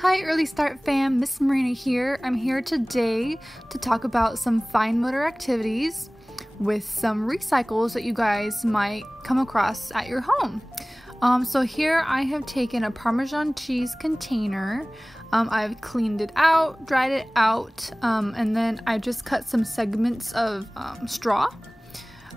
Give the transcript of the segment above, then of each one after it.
Hi Early Start fam, Miss Marina here. I'm here today to talk about some fine motor activities with some recycles that you guys might come across at your home. Um, so here I have taken a Parmesan cheese container. Um, I've cleaned it out, dried it out, um, and then I just cut some segments of um, straw.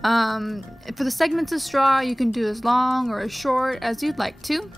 Um, for the segments of straw, you can do as long or as short as you'd like to.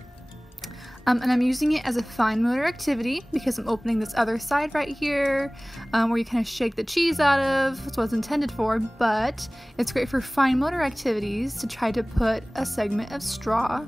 Um, and I'm using it as a fine motor activity because I'm opening this other side right here um, where you kind of shake the cheese out of. That's what it's intended for, but it's great for fine motor activities to try to put a segment of straw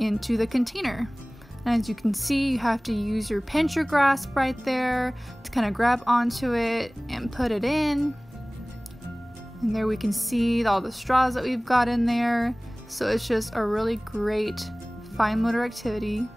into the container. And as you can see, you have to use your pincher grasp right there to kind of grab onto it and put it in. And there we can see all the straws that we've got in there. So it's just a really great fine motor activity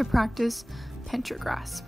to practice pincher grasp.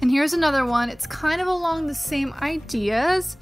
And here's another one. It's kind of along the same ideas.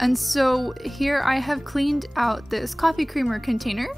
And so here I have cleaned out this coffee creamer container.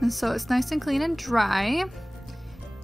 And so it's nice and clean and dry.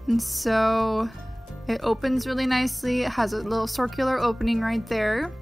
And so it opens really nicely. It has a little circular opening right there.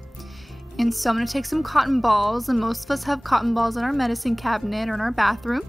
And so I'm going to take some cotton balls, and most of us have cotton balls in our medicine cabinet or in our bathroom.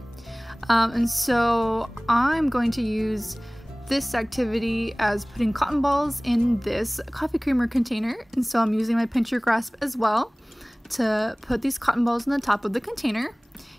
Um, and so I'm going to use this activity as putting cotton balls in this coffee creamer container. And so I'm using my pincher grasp as well to put these cotton balls on the top of the container.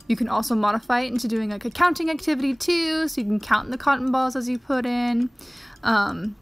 You can also modify it into doing like a counting activity too, so you can count the cotton balls as you put in. Um,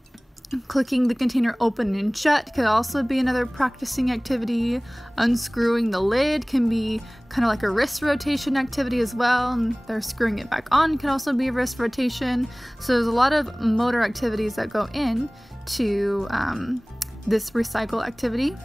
Clicking the container open and shut could also be another practicing activity. Unscrewing the lid can be kind of like a wrist rotation activity as well. And they're screwing it back on can also be a wrist rotation. So there's a lot of motor activities that go in to um, this recycle activity.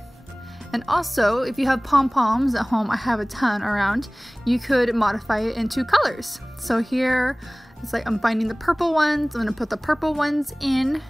And also, if you have pom-poms at home, I have a ton around, you could modify it into colors. So here, it's like I'm finding the purple ones, I'm gonna put the purple ones in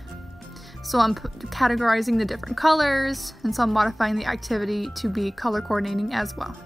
so I'm categorizing the different colors, and so I'm modifying the activity to be color coordinating as well.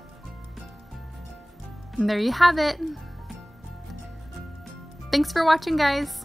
And there you have it. Thanks for watching, guys.